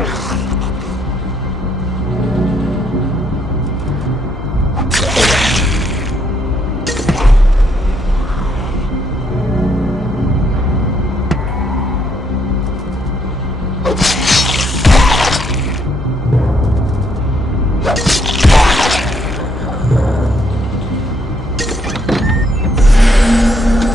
Ugh.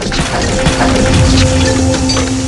Thank you.